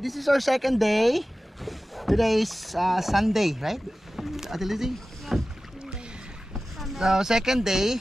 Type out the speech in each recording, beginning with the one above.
this is our second day. Today is uh, Sunday, right? Ate Lizzie? So, second day.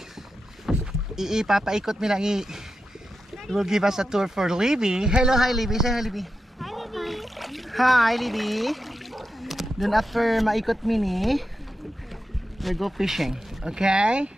Ipapaikot mi lang i it will give us a tour for Libby. Hello, hi Libby. Say hi Libby. Hi, Libby. Hi Libby. Then after maikot mi ni, we go fishing. Okay?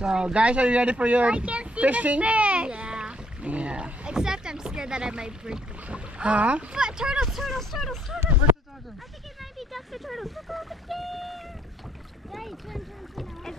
So, guys, are you ready for your I can see fishing? the fish. Yeah. Yeah. Except I'm scared that I might break the hook. Huh? But turtles, turtles, turtles, turtles. What's the turtle? I think it might be ducks or turtles. Look over there. Daddy, turn, turn, turn. It's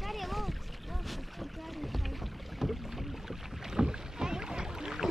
Daddy, look. Look, it's like Daddy's like. Daddy, it's that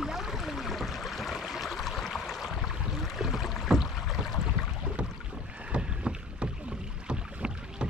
yellow thing.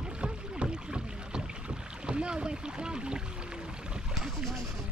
Let's go to the beach over there. No, wait, it's not a beach. It's a waterfall.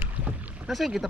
Kasi kita.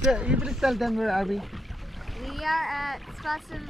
Yeah, you please tell them where are we? We are at Spotsy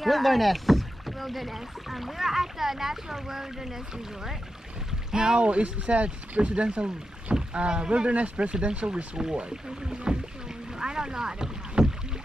Wilderness. Wilderness. Um, we are at the Natural Wilderness Resort. Now it says presidential uh, wilderness presidential resort. Presidential- I don't know how to pronounce it.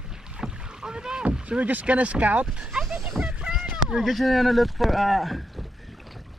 Over there. So we're just gonna scout. I think it's a turtle. We're just gonna look for a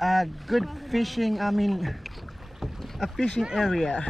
a good fishing. I mean, a fishing area.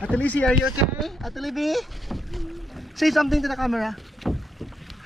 Ate Lizzie, are you okay? Ate Libby? Say something to the camera.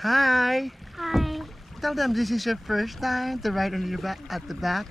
Hi. Hi. Tell them this is your first time to ride on your back at the back.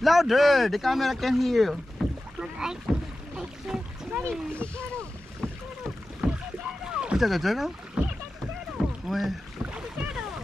Louder! The camera can hear you. I, I can't. Daddy, it's a turtle. It's a turtle. Is that a turtle? Yeah, that's a turtle. Well, That's a turtle.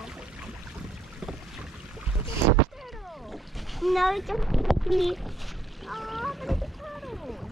It's a turtle. No, it's a me. Oh, but it's a turtle.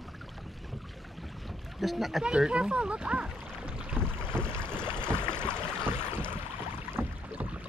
that's not a turtle. careful, look up.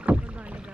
We're going to go.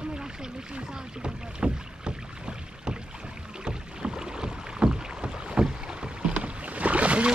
Oh my gosh, I wish you saw it to the boat.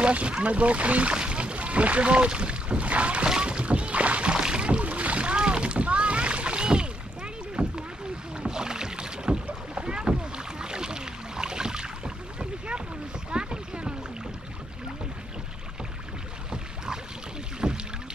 Wash my boat, please? Wash your boat.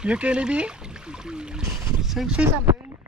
You okay, Libby? Say, say something.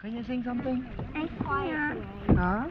Can you sing something? I can't. Huh?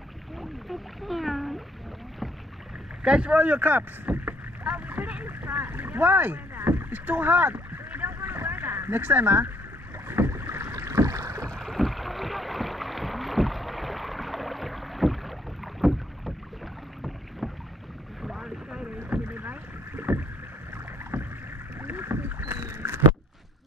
I can't. Guys, are your cups? Oh, we put it in front. We don't Why? It's too hot. We don't want to wear that. Next time, ah.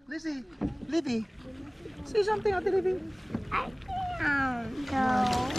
Lizzie, Libby, say something, Ate Libby. I can't. No.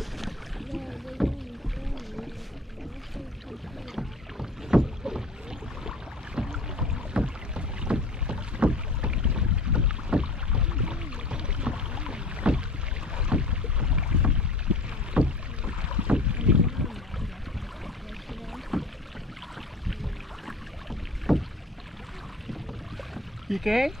You okay?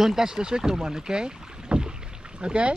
Don't touch the circle one, okay? Okay?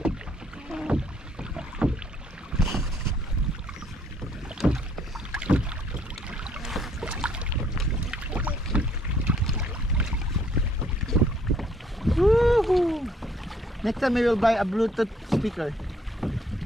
Woohoo! Next time we will buy a Bluetooth speaker.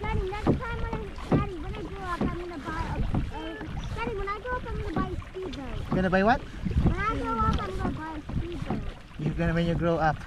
Daddy, next time when I, Daddy, when I grow up, I'm gonna buy a, a Daddy, when I grow up, I'm gonna buy a speedboat. Gonna buy what? When I grow up, I'm gonna buy a speedboat. You're gonna when you grow up.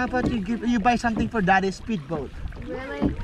How about you give, you buy something for daddy's speedboat? Really?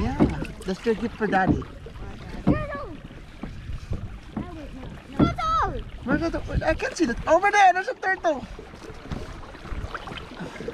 Yeah, that's your gift for daddy. Turtle! Turtle. I can't see that. Over there, there's a turtle.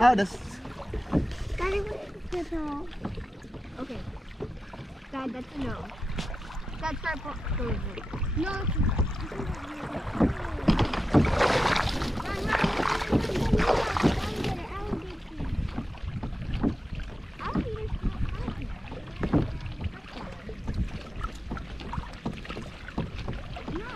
Oh, that's... Daddy, turtle. Okay. Dad, that's a no. That's our turtle. No, it's...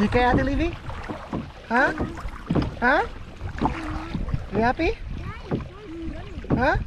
You okay, Ate Livy? Huh? Huh? You happy? Huh?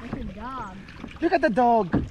That's a dog. Look at the dog.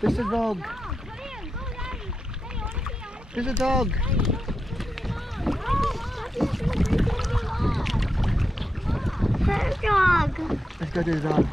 There's a dog. There's a dog. Dog. Let's go to the dog.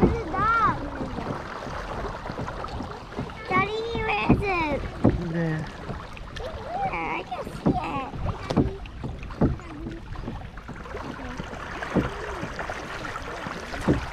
There's a dog. Daddy, where is it? There. Where? I can see it.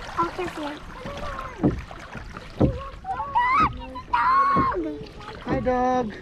I can see it. Dog! Hi, dog. Hi, dog.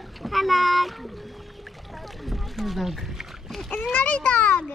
Hi, dog. It's another dog.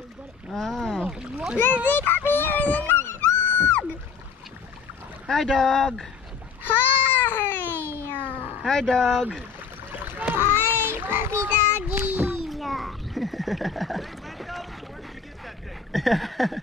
Oh. Lizzie, come here. It's another dog. Hi, dog. Hi. Hi, dog. Hi, puppy doggy.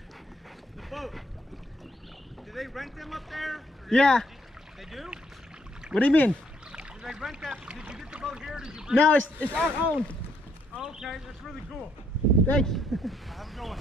The boat. Do they rent them up there? Yeah. They do? What do you mean? Do they rent that? Did you get the boat here? Did you rent No, it's, it's our own. Oh, okay, that's really cool. Thanks. How's it going?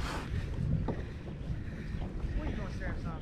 Where you going, Samson?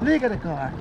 Look at the car.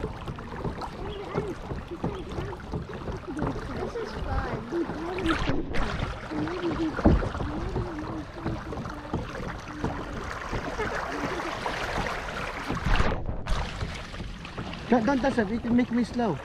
Don't, don't touch it. It will make me slow.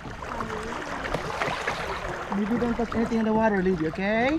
Maybe don't touch anything in the water, Lydia, okay?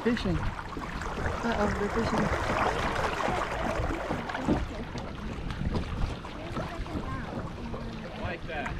Fishing. Uh-oh, they're fishing. Like that.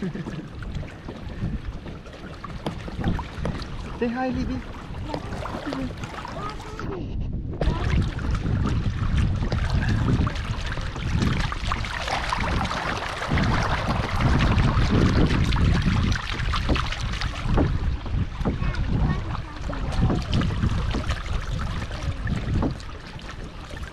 Say hi, Libby.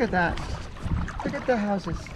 Look at that. Look at the houses.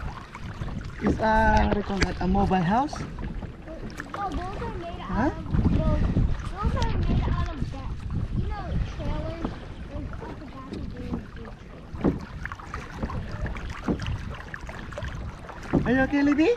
It's uh, what do you call that? A mobile house? Oh, those are made Huh? out of those, those are made out of that. You know, trailers. There's at the back of the Are you okay, Libby?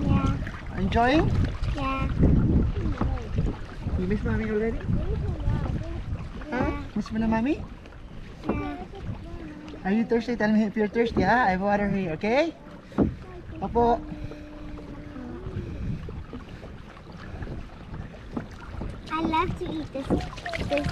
Yeah, Enjoying? yeah. You miss mommy already? Huh? Miss mommy? Yeah. Are you thirsty? Tell me if you're thirsty, ha? I have water here, okay? Opo. I love to eat this. This.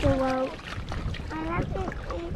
The rope. I love to eat.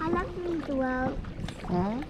I love to eat the rope. Huh?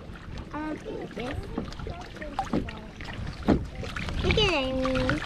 I love to eat this. Look at it.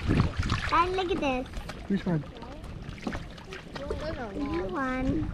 Dad, look at this. Which one? This one.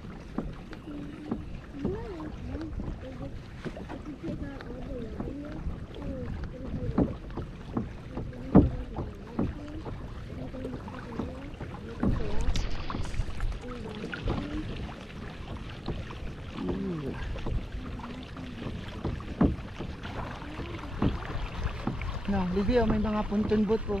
No, Livia, may mga punton boat po.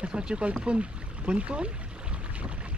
That's what you call pun punton?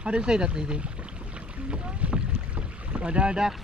How do you say that, Livia? Oh, there are ducks.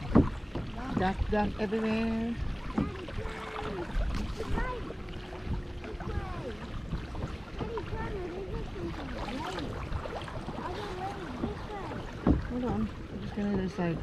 Ducks, ducks everywhere. Hold on. I'm just gonna other side.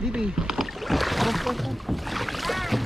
Bibi. Tá Thank.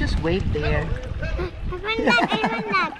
Just, wait there. I duck, I duck.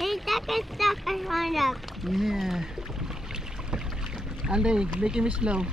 Hey, duck is duck, I duck. Yeah. Andy, making me slow.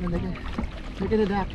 Look at, look at the duck.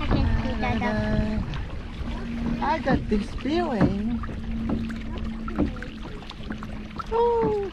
I can see the duck. I got this feeling. Oh,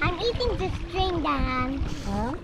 I'm eating the string, Dan. huh?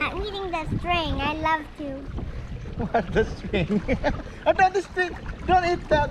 I'm eating the string. I love to. What the string? oh, not the string. Don't eat that.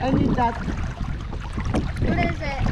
I need that. What is it?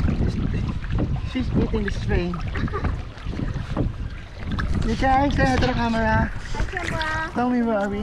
She's eating the string. You can say hi to the camera. Camera. Tell me where are we?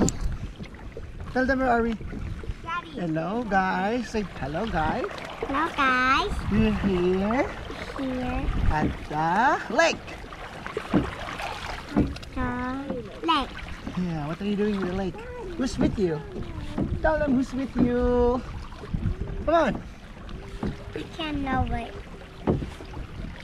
Tell them where are we? Daddy. Hello guys. Say hello guys. Hello, guys. We're here Here. at the lake. The lake. Yeah, what are you doing in the lake? Who's with you? Tell them who's with you. Come on. We can't know it.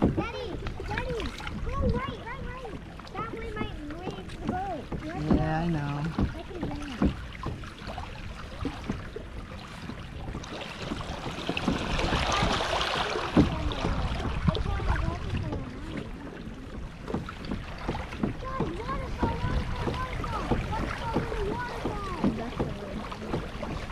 Daddy, Daddy, go right, right, right. That way might wave the boat. Yeah, I know. I can land.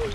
This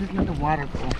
is not a waterfall.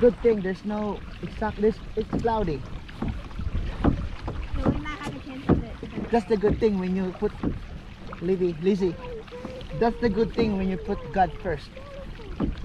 Good thing there's no exact this it's cloudy. So we might have a chance of it. That's the good thing when you put Livy, Lizzie. That's the good thing when you put God first.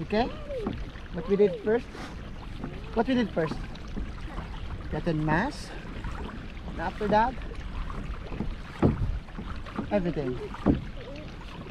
Okay? What we did first? What we did first? Attend mass. And after that, everything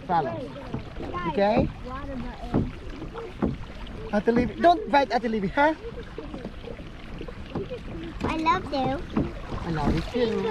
follows. Okay? Button. Ate Livy, don't bite Ate Livy, huh? I love you. I love you too.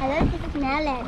I love to smell it.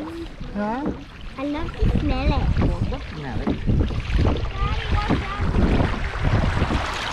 Huh? I love to smell it. Well, don't smell it.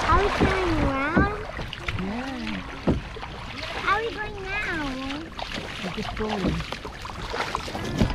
Are we turning around? Yeah, How are we going now? Come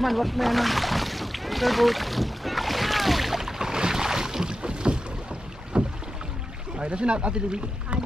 on, what's? Sir boat. Alright, that's enough. Okay. I'm.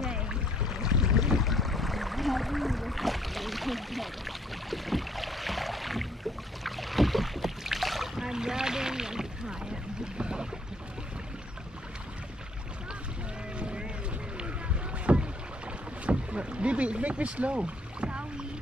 You make me slow. Shall we?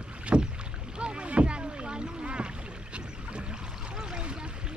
Go I away, like Dragonfly. going No, no. fast. Go away, Dragonfly.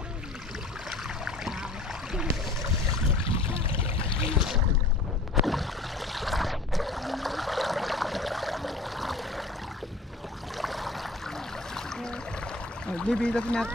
Oh, Libby, doesn't matter.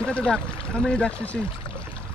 Look at the duck. How many ducks you see?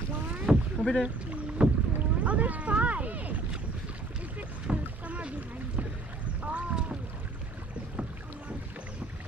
One, Over there. Oh, there's five. It's six, 'cause some are behind you. Oh.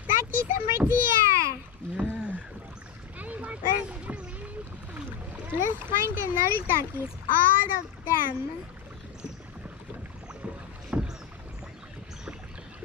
Ducky, somebody's here. Yeah. Let's, let's find another duckies. All of them.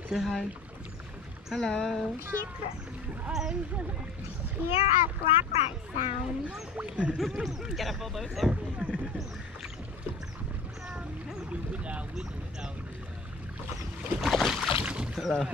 Say hi. Hello. Here, here a crack crack sound. Get a photo there. without, with, without the, Hello. uh,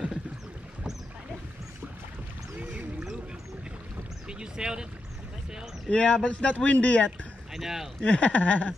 Did you sell it? Did you sell it? yeah, but it's not windy yet. I know. Yeah.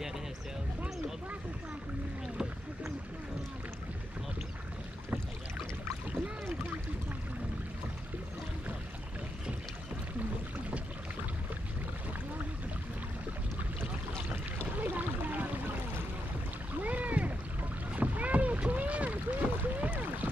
Yeah, they have sale.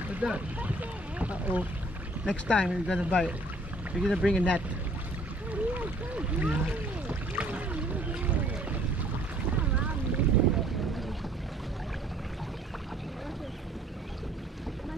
What's that? Uh-oh. Next time we're gonna buy it. We're gonna bring a net.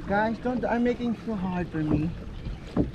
Guys, don't I'm making it so hard for me. Oh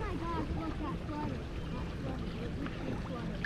my gosh, look that flooded. That flooded. It just flooded.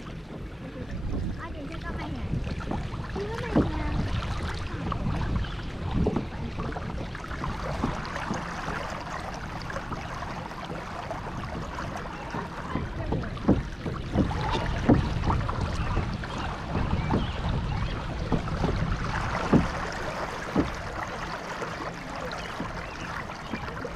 I can take out my hand. Take out my hand.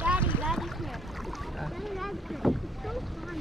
Daddy, Daddy's here. Daddy, Daddy's here. It's so fun.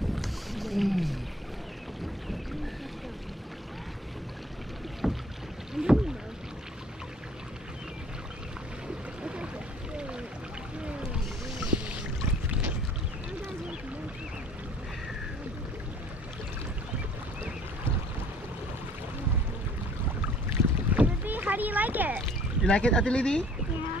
Libby, how do you like it? You like it, Ate Liddy? Yeah.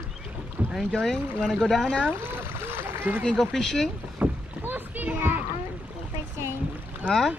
Are you enjoying? You wanna go down now? So we can go fishing? Yeah, I want to go fishing. Huh?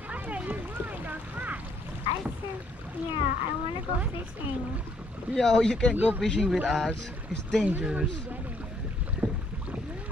I said, yeah, I want to go fishing. Yo, you can go fishing with us. It's dangerous.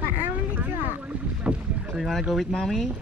But I want to drop. So you wanna go with mommy?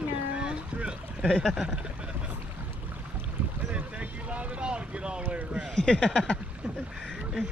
No. Trip. It didn't take you long at all to get all the way around. yeah. Can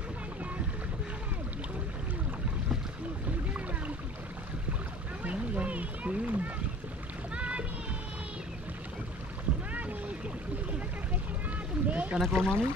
I call mommy?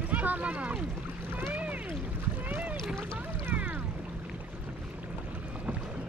Let's call Mama.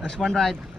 That's one ride.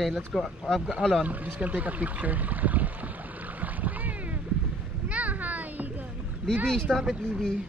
Okay, let's go. I've got, hold on. I'm just gonna take a picture. Now how are you going? Livy, stop it, Livy.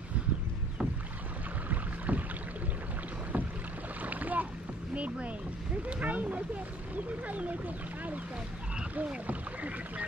Yes, midway. This is how you make it. This is how you make it out of stuff.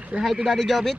Say hi to Daddy Jobit.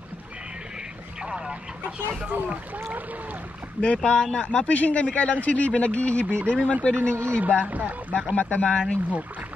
May pa na, ma-fishing kami kailang si Livy naghihibi. Di man pwede ning iiba. Baka matamaan ng hook.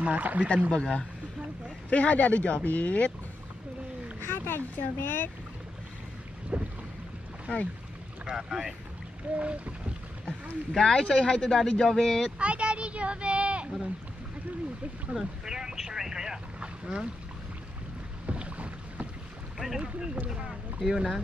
Matakbitan baga. Say hi Daddy Jobit. Hi, Dad Jobit. Hi. Hi. Guys, say hi to Daddy Jobit. Hi, Daddy Jobit. Hold on. Hold on. Huh? Iyon na.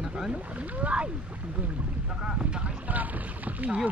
Naka ano? Go. Iyo.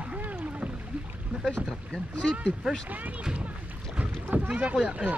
Naka-strap yan. Safety first. Sisa kuya. Eh.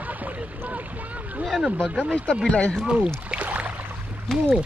May ano ba? May stabilizer. Oh. Oh.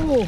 Oh.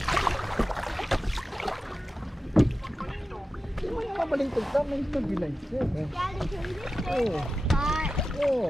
Hindi mo yung mabalintog ka. May stabilizer. Eh. Daddy, can we just stay Oh. in this spot? Oh.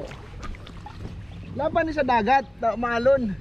Laban ni sa dagat. Ta- Maalon.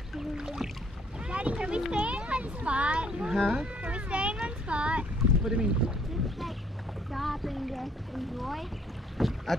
Daddy, can we stay in one spot? Ha? Can we stay in one spot? What do you mean? Just like stop and just enjoy.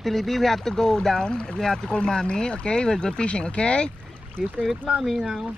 Libby, we have to go down. We have to call mommy. Okay, we'll go fishing. Okay? You stay with mommy now.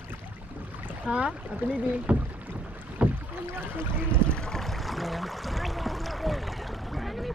Ha? Ate Libby. Ayan.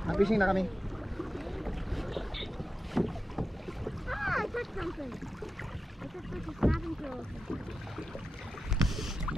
Ah, fishing na kami. Ah, I touched something. I a snapping turtle.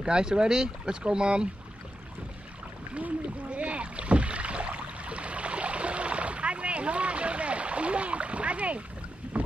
Guys, ready? Let's go, mom. Oh my god. Andre, hold on over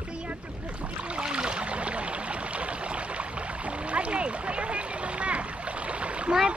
so you have to put, your hand in the. My,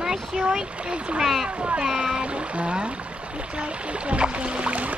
my shirt is wet, Dad. Ha? My shirt is again.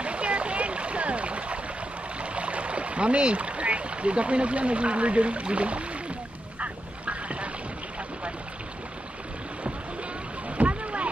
Put your hands closed. Mami, di kapoy na siya.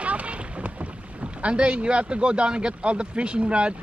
Help me. Andre, you have to go down and get all the fishing rod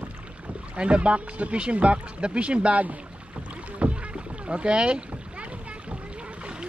and the box, the fishing box, the fishing bag. Okay?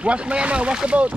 Wash my ano, wash the boat.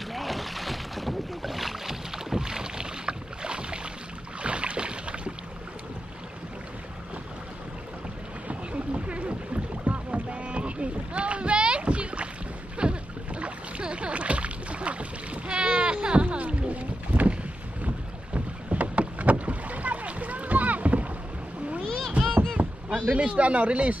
Release the ano, release.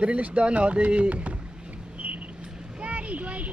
Release the ano, the... Daddy, do I.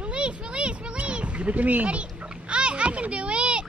Release, release, release! Give it to me. Daddy, I, I can do it!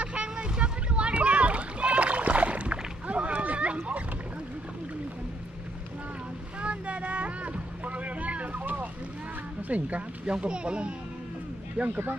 Okay, I'm gonna jump in the water now. Oh. Nasaan ka? Yang ka pa pala. Yang ka pa.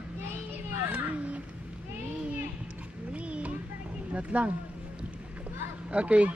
Lang. Okay.